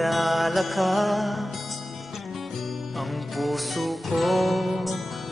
makilala ka Ang puso ko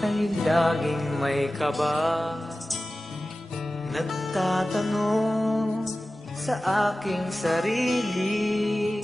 ay laging may kaba Nagtatanong sa aking sarili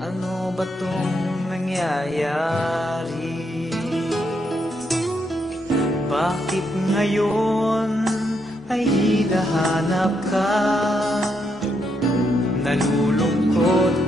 Ano ba tong nangyayari? Bakit ngayon ay hinahanap ka?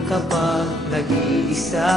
Kapag nag-iisa.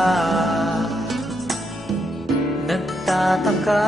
Nagtataka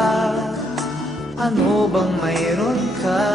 Ano bang mayroon ka?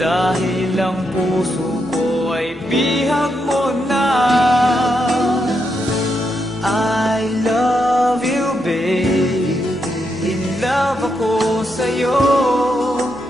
Dahil ang puso ko ay bihag mo na. I love you, babe. In love ako sa'yo.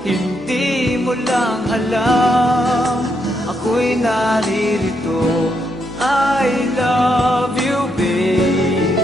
Hindi mo lang alam. Ako'y naririto I love you, babe.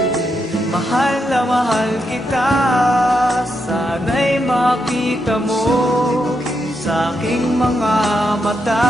Mahal na mahal kita. Sana'y makita mo Sa aking mga mata.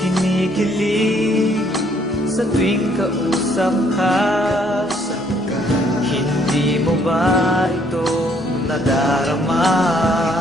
Kinikilig sa tuwing kausap ka. Hindi mo ba ito nadarama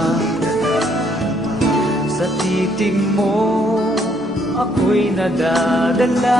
Sa titig mo ako'y nadadala.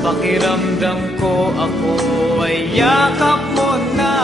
Pakiramdam ko ako ay yakap mo na.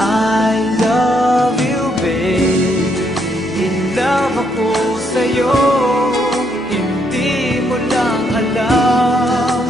I love you, babe. In love ako sa'yo. Hindi mo lang alam.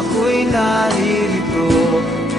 Ako'y naririto.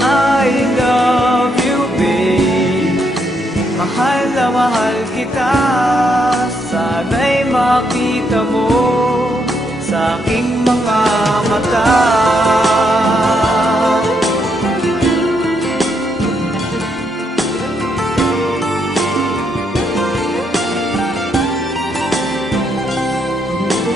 I na mahal kita. Sana'y makita mo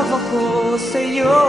love ako sa'yo.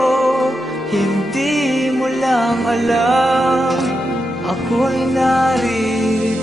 Hindi mo lang alam. Ako'y narito.